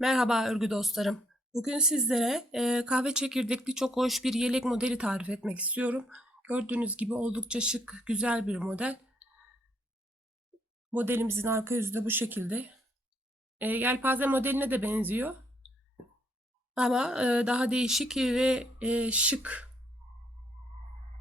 Merhaba örgü dostlarım. Bugün sizlere e, kahve çekirdekli çok hoş bir yelek modeli tarif etmek istiyorum. Gördüğünüz gibi oldukça şık, güzel bir model. Modelimizin arka yüzü de bu şekilde. E, yelpaze modeline de benziyor. Ama e, daha değişik ve e, şık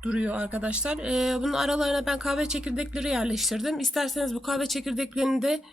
duruyor arkadaşlar. E, bunun aralarına ben kahve çekirdekleri yerleştirdim. İsterseniz bu kahve çekirdeklerini de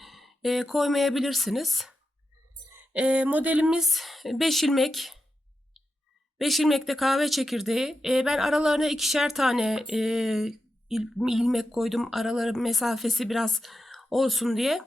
e, koymayabilirsiniz. E, modelimiz 5 ilmek. 5 ilmekte kahve çekirdeği. E, ben aralarına ikişer tane e, il, ilmek koydum. Araları mesafesi biraz olsun diye.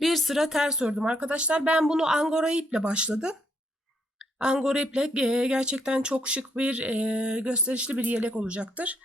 Bir sıra ters ördüm arkadaşlar. Ben bunu angora iple başladım. Angora iple e, gerçekten çok şık bir e, gösterişli bir yelek olacaktır.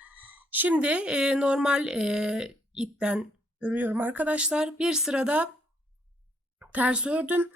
Şimdi e, normal e, ipten örüyorum arkadaşlar. Bir sırada ters ördüm.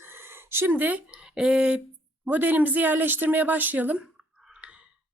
Şimdi e, modelimizi yerleştirmeye başlayalım.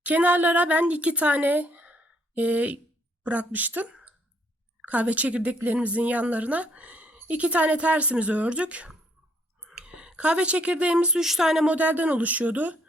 Kenarlara ben iki tane e, bırakmıştım. Kahve çekirdeklerimizin yanlarına. iki tane tersimizi ördük. Kahve çekirdeğimiz 3 tane modelden oluşuyordu.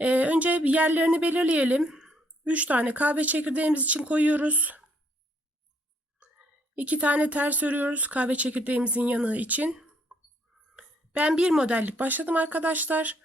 E, önce yerlerini belirleyelim. 3 tane kahve çekirdeğimiz için koyuyoruz. 2 tane ters örüyoruz kahve çekirdeğimizin yanığı için. Ben bir modellik başladım arkadaşlar.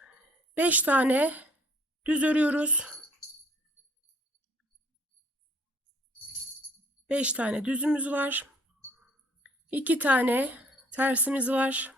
5 tane düz örüyoruz. 5 tane düzümüz var. 2 tane tersimiz var.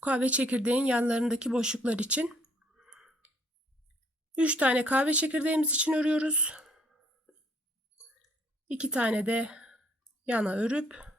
Kahve çekirdeğin yanlarındaki boşluklar için. 3 tane kahve çekirdeğimiz için örüyoruz. 2 tane de yana örüp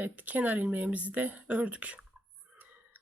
Evet, kenar ilmeğimizi de ördük.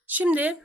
Şimdi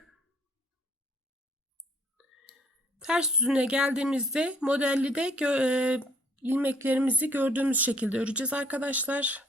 ters yüzüne geldiğimizde modelli de gö e, ilmeklerimizi gördüğümüz şekilde öreceğiz arkadaşlar.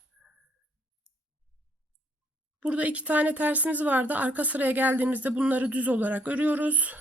Burada iki tane tersimiz vardı. Arka sıraya geldiğimizde bunları düz olarak örüyoruz.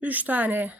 Üç tane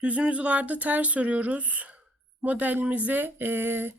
düzümüz vardı. Ters örüyoruz. Modelimize e,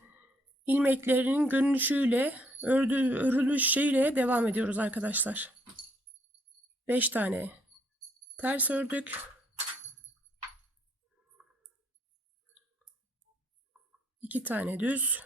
ilmeklerinin görünüşüyle ördü, örülüş şeyle devam ediyoruz arkadaşlar. 5 tane ters ördük. iki tane düz.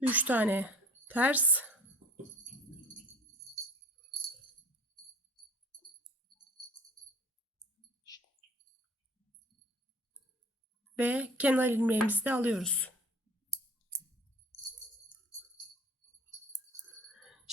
Üç tane ters. Ve kenar ilmeğimizi de alıyoruz.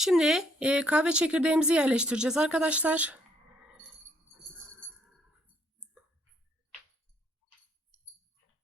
Şimdi e, kahve çekirdeğimizi yerleştireceğiz arkadaşlar.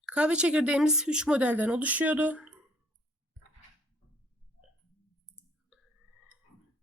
Kahve çekirdeğimiz 3 modelden oluşuyordu.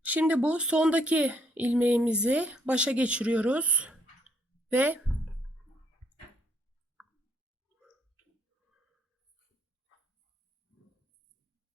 Şimdi bu sondaki ilmeğimizi başa geçiriyoruz ve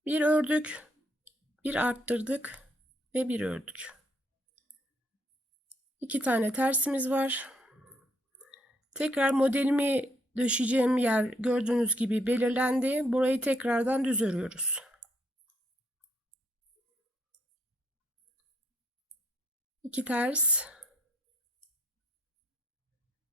bir ördük, bir arttırdık ve bir ördük. İki tane tersimiz var. Tekrar modelimi döşeceğim yer gördüğünüz gibi belirlendi. Burayı tekrardan düz örüyoruz. İki ters.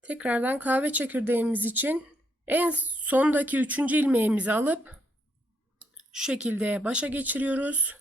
Tekrardan kahve çekirdeğimiz için en sondaki üçüncü ilmeğimizi alıp şu şekilde başa geçiriyoruz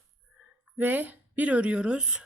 ve bir örüyoruz.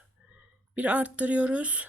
Bir arttırıyoruz.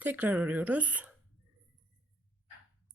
Tekrar örüyoruz.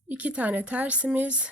İki tane tersimiz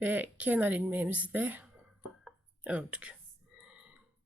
ve kenar ilmeğimizi de ördük.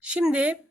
Şimdi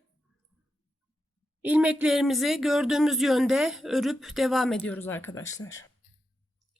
ilmeklerimizi gördüğümüz yönde örüp devam ediyoruz arkadaşlar.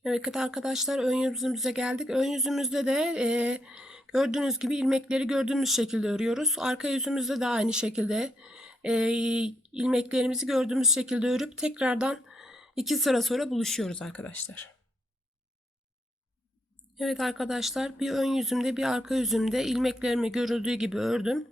Evet arkadaşlar ön yüzümüze geldik. Ön yüzümüzde de e, gördüğünüz gibi ilmekleri gördüğümüz şekilde örüyoruz. Arka yüzümüzde de aynı şekilde e, ilmeklerimizi gördüğümüz şekilde örüp tekrardan iki sıra sonra buluşuyoruz arkadaşlar. Evet arkadaşlar bir ön yüzümde bir arka yüzümde ilmeklerimi görüldüğü gibi ördüm.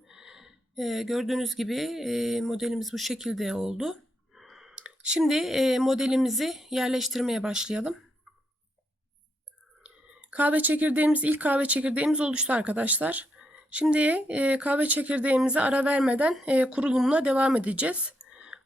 E, gördüğünüz gibi e, modelimiz bu şekilde oldu. Şimdi e, modelimizi yerleştirmeye başlayalım. Kahve çekirdeğimiz ilk kahve çekirdeğimiz oluştu arkadaşlar. Şimdi e, kahve çekirdeğimize ara vermeden e, kurulumuna devam edeceğiz.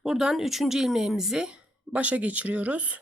Buradan üçüncü ilmeğimizi başa geçiriyoruz.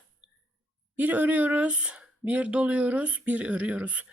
Bir örüyoruz, bir doluyoruz, bir örüyoruz.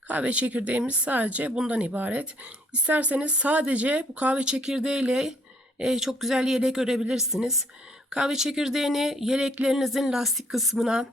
Kahve çekirdeğimiz sadece bundan ibaret. İsterseniz sadece bu kahve çekirdeğiyle e, çok güzel yelek örebilirsiniz. Kahve çekirdeğini yeleklerinizin lastik kısmına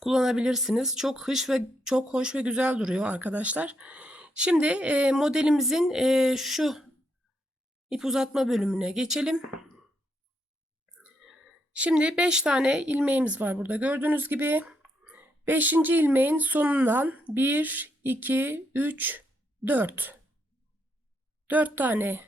kullanabilirsiniz. Çok hoş ve çok hoş ve güzel duruyor arkadaşlar. Şimdi e, modelimizin e, şu ip uzatma bölümüne geçelim. Şimdi 5 tane ilmeğimiz var burada gördüğünüz gibi. 5. ilmeğin sonundan 1, 2, 3, 4. 4 tane.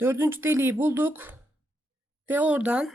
Dördüncü deliği bulduk. Ve oradan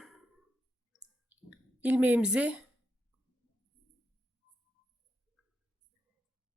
ilmeğimizi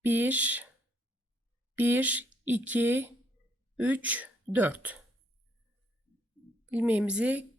1, 1, 2, 3, 4 ilmeğimizi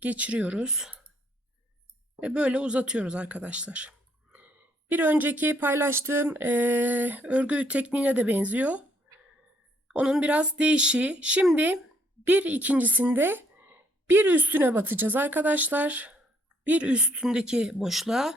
geçiriyoruz. Ve böyle uzatıyoruz arkadaşlar. Bir önceki paylaştığım e, örgü tekniğine de benziyor. Onun biraz değişiği. Şimdi bir ikincisinde bir üstüne batacağız arkadaşlar. Bir üstündeki boşluğa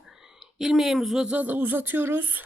ilmeğimizi uzatıyoruz.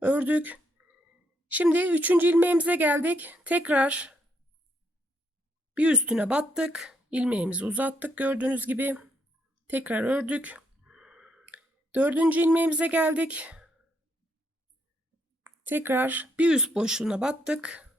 Ördük. Şimdi üçüncü ilmeğimize geldik. Tekrar bir üstüne battık. İlmeğimizi uzattık gördüğünüz gibi. Tekrar ördük. Dördüncü ilmeğimize geldik. Tekrar bir üst boşluğuna battık.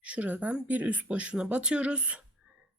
Şuradan bir üst boşluğuna batıyoruz.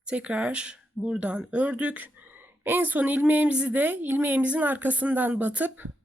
Tekrar buradan ördük. En son ilmeğimizi de ilmeğimizin arkasından batıp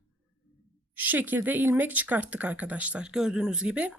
şu şekilde ilmek çıkarttık arkadaşlar. Gördüğünüz gibi.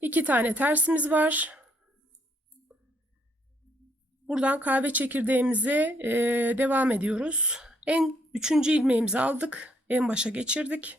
iki tane tersimiz var. Buradan kahve çekirdeğimize e, devam ediyoruz. En üçüncü ilmeğimizi aldık. En başa geçirdik.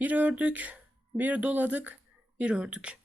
Bir ördük. Bir doladık. Bir ördük.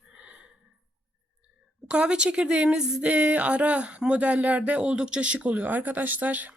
Bu kahve çekirdeğimiz de ara modellerde oldukça şık oluyor arkadaşlar.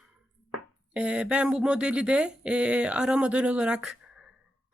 E, ben bu modeli de e, ara model olarak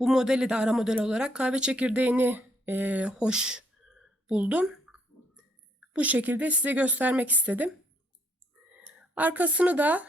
bu modeli de ara model olarak kahve çekirdeğini e, hoş buldum. Bu şekilde size göstermek istedim. Arkasını da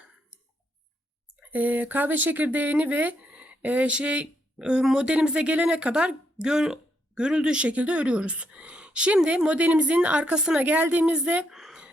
e, kahve çekirdeğini ve e, şey e, modelimize gelene kadar gör, görüldüğü şekilde örüyoruz. Şimdi modelimizin arkasına geldiğimizde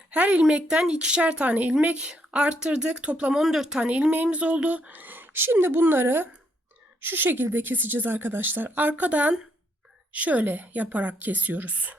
her ilmekten ikişer tane ilmek arttırdık. Toplam 14 tane ilmeğimiz oldu. Şimdi bunları şu şekilde keseceğiz arkadaşlar. Arkadan şöyle yaparak kesiyoruz.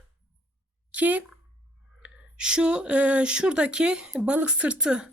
Ki şu e, şuradaki balık sırtı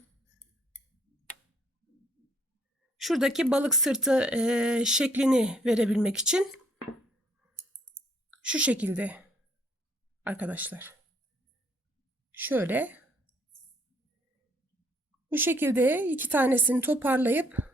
şuradaki balık sırtı e, şeklini verebilmek için şu şekilde arkadaşlar. Şöyle bu şekilde iki tanesini toparlayıp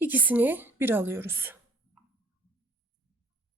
ikisini bir alıyoruz.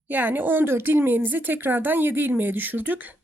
Yani 14 ilmeğimizi tekrardan 7 ilmeğe düşürdük.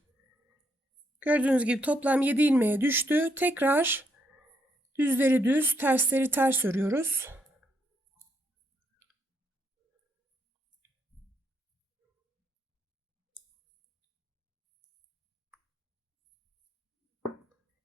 Gördüğünüz gibi toplam 7 ilmeğe düştü. Tekrar düzleri düz, tersleri ters örüyoruz.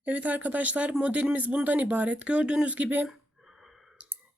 Evet arkadaşlar modelimiz bundan ibaret. Gördüğünüz gibi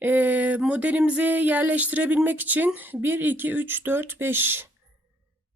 e, modelimizi yerleştirebilmek için 1, 2, 3, 4, 5,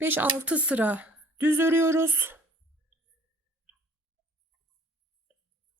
5, 6 sıra düz örüyoruz.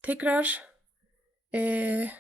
Tekrar e,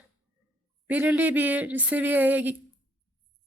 belirli bir seviyeye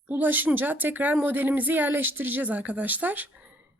ulaşınca tekrar modelimizi yerleştireceğiz arkadaşlar.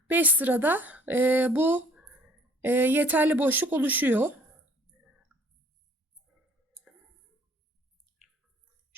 5 sırada e, bu e, yeterli boşluk oluşuyor.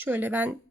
Şöyle ben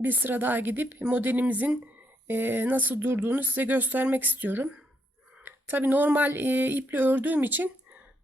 bir sıra daha gidip modelimizin e, nasıl durduğunu size göstermek istiyorum. Tabi normal e, iple ördüğüm için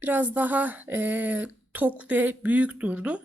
biraz daha e, tok ve büyük durdu.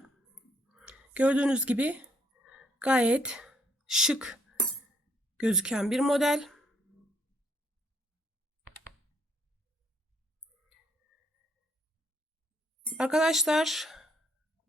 Gördüğünüz gibi gayet şık gözüken bir model. Arkadaşlar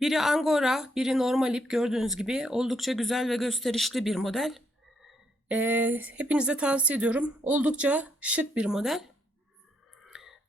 Biri Angora, biri normal ip gördüğünüz gibi oldukça güzel ve gösterişli bir model. Ee, hepinize tavsiye ediyorum. Oldukça şık bir model.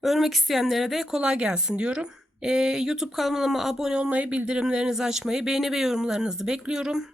Örmek isteyenlere de kolay gelsin diyorum. Ee, YouTube kanalıma abone olmayı, bildirimlerinizi açmayı, beğeni ve yorumlarınızı bekliyorum.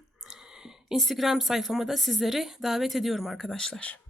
Instagram sayfama da sizleri davet ediyorum arkadaşlar.